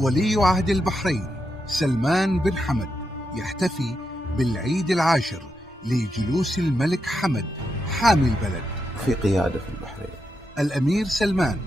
ولي عهد البحرين سلمان بن حمد يحتفي بالعيد العاشر لجلوس الملك حمد حامي البلد. في قيادة في البحرين. الأمير سلمان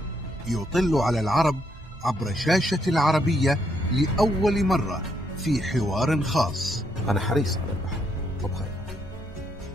يطل على العرب عبر شاشة العربية لأول مرة في حوار خاص. أنا حريص على البحر. وبخير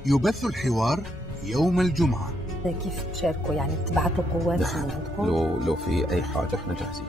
يبث الحوار يوم الجمعة. كيف تشاركوا؟ يعني بتبعتوا قوات نعم لو لو في أي حاجة إحنا جاهزين.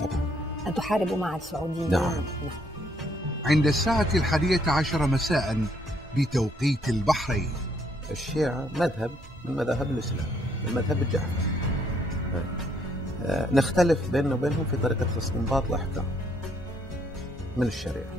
طبعا أن تحاربوا مع السعوديين. نعم. عند الساعة الحادية عشر مساء بتوقيت البحرين. الشيعة مذهب من مذاهب الإسلام المذهب الجعفري آه، نختلف بيننا وبينهم في طريقة استنباط الأحكام من الشريعة.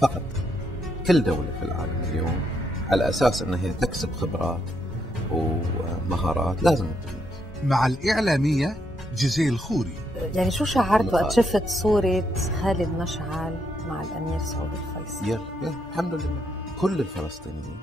فقط كل دولة في العالم اليوم على أساس أنها هي تكسب خبرات ومهارات لازم تتميز مع الإعلامية جزيل خوري. يعني شو شعرت وقت. شفت صورة خالد مشعل مع الأمير سعود الفيصل؟ يلا يلا الحمد لله كل الفلسطينيين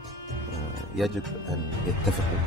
آه، يجب أن يتفقوا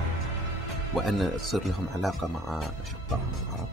وأن تصير لهم علاقة مع أشقائهم العرب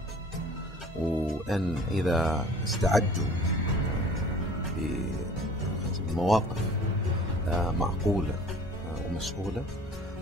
وأن إذا استعدوا آه، بمواقف آه، معقولة ومسؤولة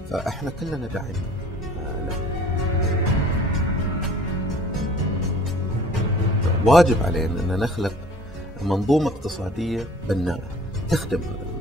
فإحنا كلنا داعمين واجب علينا أن نخلق منظومة اقتصادية بناءة. تخدم هذا